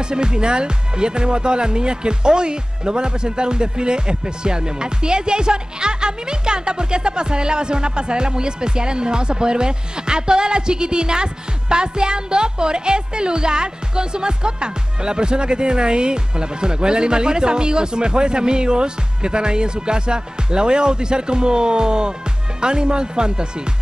una semifinal y ya tenemos a todas las niñas que hoy nos van a presentar un desfile especial, mi amor. Así es, Jason. A, a mí me encanta porque esta pasarela va a ser una pasarela muy especial en donde vamos a poder ver a todas las chiquitinas paseando por este lugar con su mascota. Con la persona que tienen ahí, con la persona, con, el sus animalito, amigos. con sus mejores amigos que están ahí en su casa, la voy a bautizar como Animal Fantasy.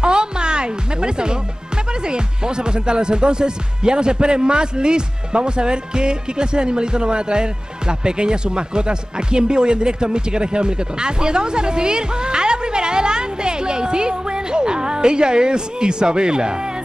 Oh my, me ¿Te parece gusta, bien. Me parece bien. Vamos a presentarlas entonces. Ya no se esperen más, Liz. Vamos a ver qué, qué clase de animalitos nos van a traer las pequeñas, sus mascotas, aquí en vivo y en directo en Michigan Regia 2014. Así es, vamos a recibir a la primera. Adelante, Jaycee. Ella es Isabela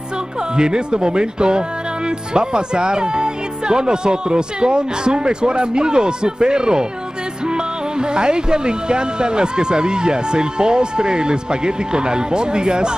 y en este momento va a pasar con nosotros, con su mejor amigo, su perro. A ella le encantan las quesadillas, el postre, el espagueti con albóndigas,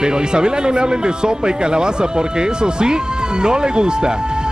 pero a Isabela no le hablen de sopa y calabaza porque eso sí, no le gusta.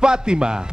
Fátima.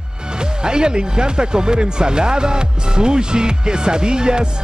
A ella le encanta comer ensalada, sushi, quesadillas,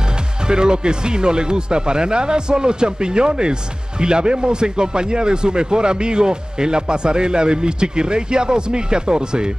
pero lo que sí no le gusta para nada son los champiñones. Y la vemos en compañía de su mejor amigo en la pasarela de Miss Chiquirregia 2014.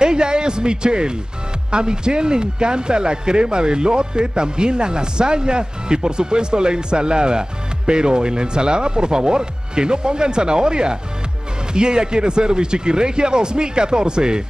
Ella es Michelle. A Michelle le encanta la crema de lote, también la lasaña y por supuesto la ensalada. Pero en la ensalada, por favor, que no pongan zanahoria. Y ella quiere ser Miss Chiquirregia 2014.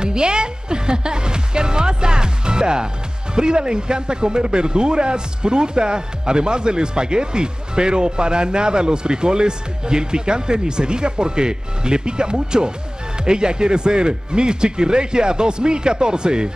Muy bien. Qué hermosa. Frida. Frida le encanta comer verduras, fruta, además del espagueti, pero para nada los frijoles y el picante ni se diga porque le pica mucho. Ella quiere ser Miss Chiquirregia 2014.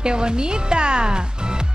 Qué bonita.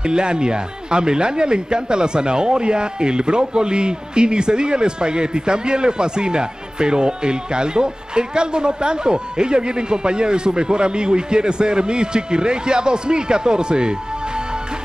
Melania. A Melania le encanta la zanahoria, el brócoli y ni se diga el espagueti, también le fascina. Pero el caldo, el caldo no tanto. Ella viene en compañía de su mejor amigo y quiere ser Miss Chiquirregia 2014.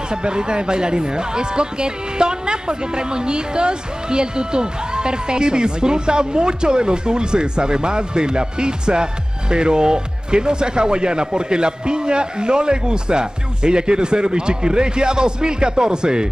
Esa perrita es bailarina, ¿eh? Es coquetona porque trae moñitos y el tutú. Perfecto. Y disfruta mucho de los dulces, además de la pizza, pero que no sea hawaiana porque la piña no le gusta. Ella quiere ser Miss Chiquirregia 2014.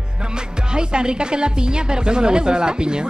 Ay, tan rica que es la piña, pero ¿Qué pues no le gusta la piña?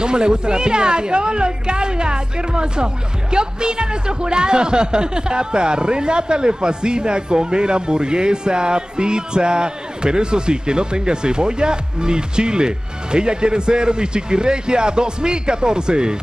¿Cómo le gusta la piña? Mira cómo lo carga, qué hermoso. ¿Qué opina nuestro jurado? Renata, Renata le fascina comer hamburguesa, pizza, pero eso sí, que no tenga cebolla ni chile. Ella quiere ser Miss Chiquirregia 2014.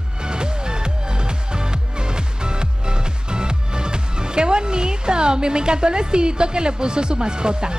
Qué bonito. Me, me encantó el vestidito que le puso su mascota.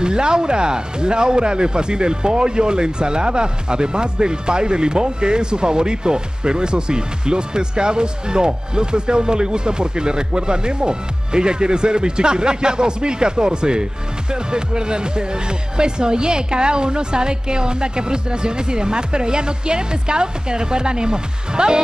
Laura, Laura le fascina el pollo, la ensalada, además del pie de limón que es su favorito. Pero eso sí, los pescados no. Los pescados no le gustan porque le recuerdan a Nemo. Ella quiere ser Miss Chiquirregia 2014. Me recuerdan Nemo. Pues oye, cada uno sabe qué onda, qué frustraciones y demás, pero ella no quiere pescado porque le recuerda a Nemo. Vamos.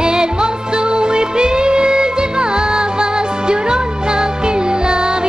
Hermoso huipil llevabas, llorona, que la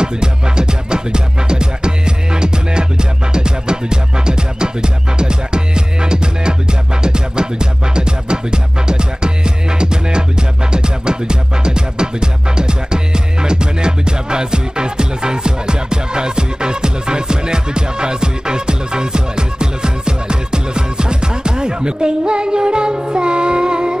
te creí. Estilo sensual, chap chapa así, estilo sensual, menea tu chapa así, estilo sensual, estilo sensual, estilo sensual. Me Tengo añoranzas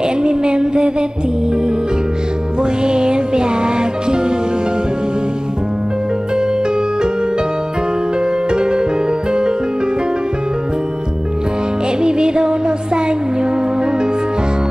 en mi mente de ti. Vuelve aquí. He vivido unos años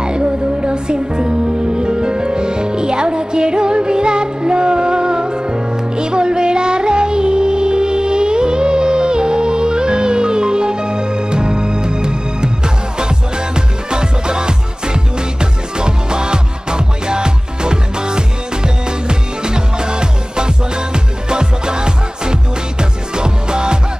algo duro sin ti. Y ahora quiero olvidarlos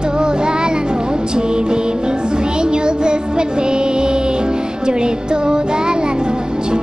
toda la noche, de mis sueños desperté, lloré toda la noche.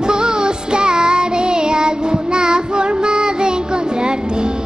Buscaré alguna forma de encontrarte.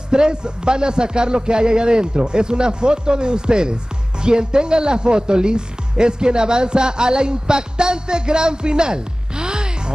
Ustedes van a sacar lo que hay ahí adentro. Es una foto de ustedes. Quien tenga la foto, Liz, es quien avanza a la impactante gran final.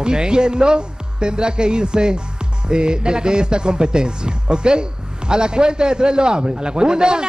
Y quien no, tendrá que irse eh, de, de esta competencia. ¿Ok? A la cuenta de tres lo abren. A la cuenta de Una, tres.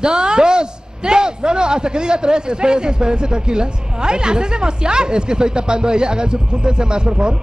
Una, dos. dos, tres. dos. No, no, hasta que diga tres. Espérense, Espérense. espérense, tranquilas. Ay, la tranquilas. haces emoción. Es que estoy tapando a ella. Hagan su, júntense más, por favor.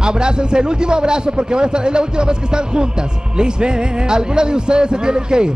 Abrácense. El último abrazo porque van a estar. Es la última vez que están juntas. Liz, ve, ve, ve. Alguna de ustedes se tienen que ir.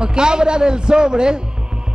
Ok. Abran el sobre.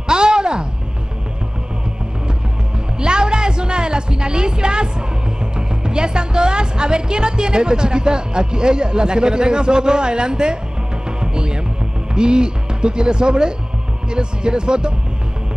¡Ahora! Laura es una de las finalistas. Ya están todas. A ver, ¿quién no tiene fotografía? chiquita, aquí ella, las, Las que, no tienen tengan sobre. foto, adelante. Muy bien. Y tú tienes sobre. ¿Tienes, ¿tienes foto?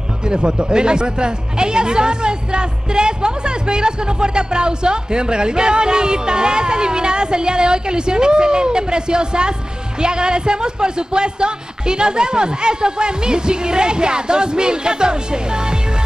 No tiene foto. Ven Ella- las nuestras. Ellas son nuestras tres. Vamos a despedirlas con un fuerte aplauso. ¿Tienen regalitos? Nuestras tres eliminadas el día de hoy que lo hicieron excelente, preciosas. Y agradecemos por supuesto. Y nos vemos. Esto fue Miss Chiquirregia 2014.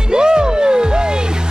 Woo!